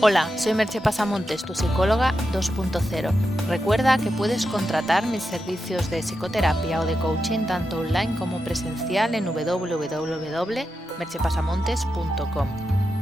Hola, soy Merche Pasamontes, tu psicóloga 2.0. Recuerda que puedes contratar mis servicios de psicoterapia o de coaching tanto online como presencial en www.merchepasamontes.com.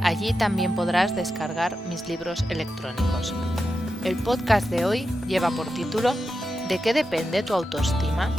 Allí también podrás descargar mis libros electrónicos. El podcast de hoy lleva por título ¿De qué depende tu autoestima?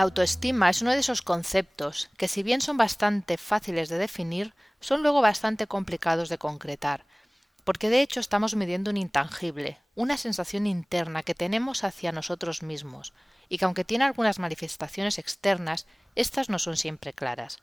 La autoestima es uno de esos conceptos que si bien son bastante fáciles de definir, son luego bastante complicados de concretar, porque de hecho estamos midiendo un intangible, una sensación interna que tenemos hacia nosotros mismos, y que aunque tiene algunas manifestaciones externas, éstas no son siempre claras.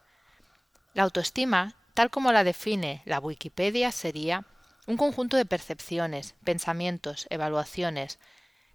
La autoestima, tal como la define la Wikipedia, sería un conjunto de percepciones, pensamientos, evaluaciones,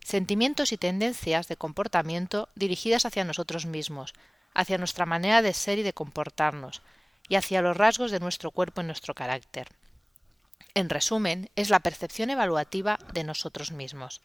sentimientos y tendencias de comportamiento dirigidas hacia nosotros mismos, hacia nuestra manera de ser y de comportarnos, y hacia los rasgos de nuestro cuerpo y nuestro carácter. En resumen, es la percepción evaluativa de nosotros mismos.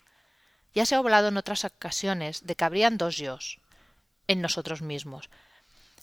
Ya se ha hablado en otras ocasiones de que habrían dos yo's en nosotros mismos.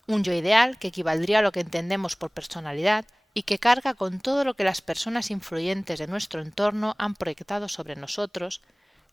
Un yo ideal, que equivaldría a lo que entendemos por personalidad, y que carga con todo lo que las personas influyentes de nuestro entorno han proyectado sobre nosotros,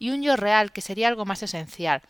y un yo real que sería algo más esencial,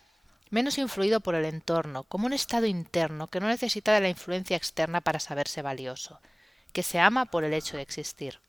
menos influido por el entorno, como un estado interno que no necesita de la influencia externa para saberse valioso, que se ama por el hecho de existir.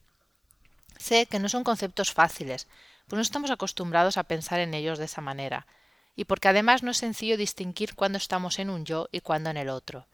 Sé que no son conceptos fáciles, pues no estamos acostumbrados a pensar en ellos de esa manera, y porque además no es sencillo distinguir cuándo estamos en un yo y cuándo en el otro.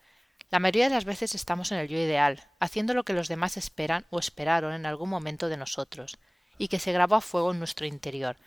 La mayoría de las veces estamos en el yo ideal, haciendo lo que los demás esperan o esperaron en algún momento de nosotros, y que se grabó a fuego en nuestro interior,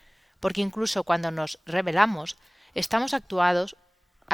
porque incluso cuando nos rebelamos, estamos actuados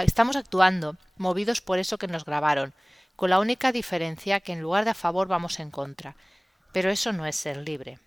estamos actuando movidos por eso que nos grabaron, con la única diferencia que en lugar de a favor vamos en contra. Pero eso no es ser libre.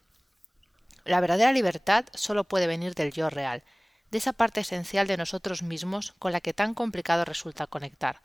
La verdadera libertad solo puede venir del yo real, de esa parte esencial de nosotros mismos con la que tan complicado resulta conectar.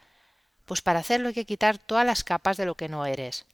Pues para hacerlo hay que quitar todas las capas de lo que no eres.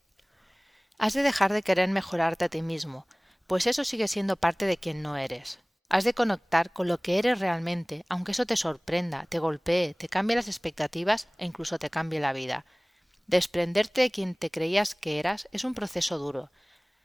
Has de dejar de querer mejorarte a ti mismo, pues eso sigue siendo parte de quien no eres. Has de conectar con lo que eres realmente, aunque eso te sorprenda, te golpee, te cambie las expectativas e incluso te cambie la vida. Desprenderte de quien te creías que eras es un proceso duro.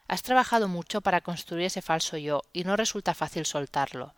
Has trabajado mucho para construir ese falso yo y no resulta fácil soltarlo.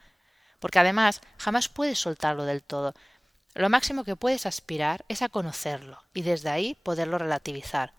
Porque además jamás puedes soltarlo del todo. Lo máximo que puedes aspirar es a conocerlo y desde ahí poderlo relativizar.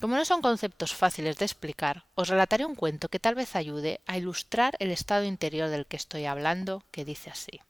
Como no son conceptos fáciles de explicar, os relataré un cuento que tal vez ayude a ilustrar el estado interior del que estoy hablando, que dice así.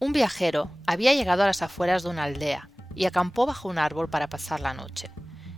Un viajero había llegado a las afueras de una aldea y acampó bajo un árbol para pasar la noche.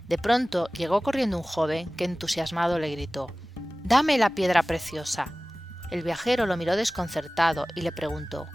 De pronto llegó corriendo un joven que entusiasmado le gritó Dame la piedra preciosa. El viajero lo miró desconcertado y le preguntó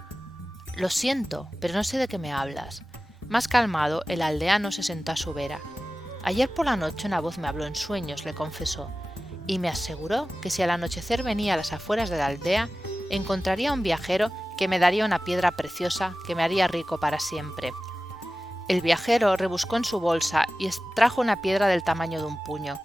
Lo siento, pero no sé de qué me hablas. Más calmado, el aldeano se sentó a su vera Ayer por la noche una voz me habló en sueños, le confesó, y me aseguró que si al anochecer venía a las afueras de la aldea, encontraría un viajero que me daría una piedra preciosa que me haría rico para siempre. El viajero rebuscó en su bolsa y extrajo una piedra del tamaño de un puño.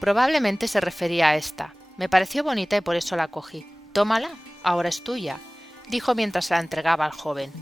Probablemente se refería a esta. Me pareció bonita y por eso la cogí. Tómala, ahora es tuya, dijo mientras la entregaba al joven.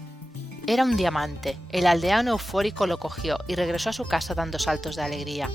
Era un diamante. El aldeano eufórico lo cogió y regresó a su casa dando saltos de alegría.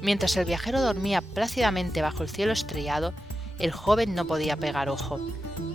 Mientras el viajero dormía plácidamente bajo el cielo estrellado, el joven no podía pegar ojo.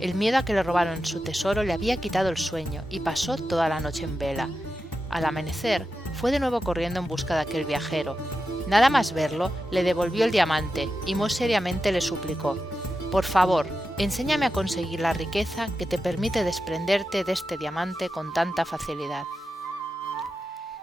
El miedo a que le robaran su tesoro le había quitado el sueño y pasó toda la noche en vela. Al amanecer, fue de nuevo corriendo en busca de aquel viajero. Nada más verlo, le devolvió el diamante y muy seriamente le suplicó Por favor, Enséñame a conseguir la riqueza que te permite desprenderte de este diamante con tanta facilidad.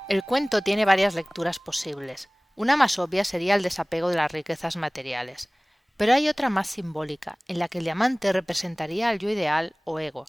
El cuento tiene varias lecturas posibles. Una más obvia sería el desapego de las riquezas materiales, pero hay otra más simbólica, en la que el diamante representaría al yo ideal o ego.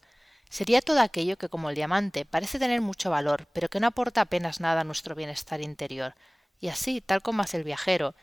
Sería todo aquello que como el diamante parece tener mucho valor, pero que no aporta apenas nada a nuestro bienestar interior, y así, tal como hace el viajero,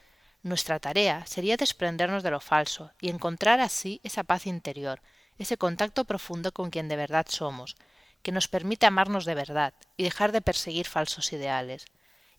nuestra tarea sería desprendernos de lo falso y encontrar así esa paz interior, ese contacto profundo con quien de verdad somos, que nos permite amarnos de verdad y dejar de perseguir falsos ideales.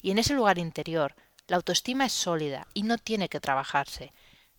Y en ese lugar interior, la autoestima es sólida y no tiene que trabajarse.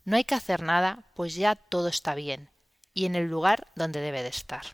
No hay que hacer nada, pues ya todo está bien, y en el lugar donde debe de estar.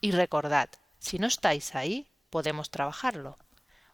Y recordad, si no estáis ahí, podemos trabajarlo.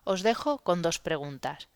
os dejo con dos preguntas.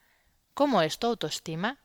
¿Cómo es tu autoestima?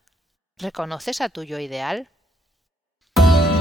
¿Reconoces a tu yo ideal?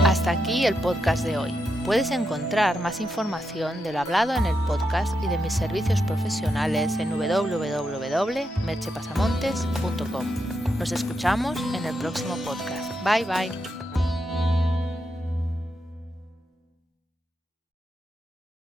Hasta aquí el podcast de hoy. Puedes encontrar más información de lo hablado en el podcast y de mis servicios profesionales en www.merchepasamontes.com. Nos escuchamos en el próximo podcast. Bye bye.